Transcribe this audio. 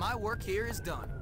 My work here is done.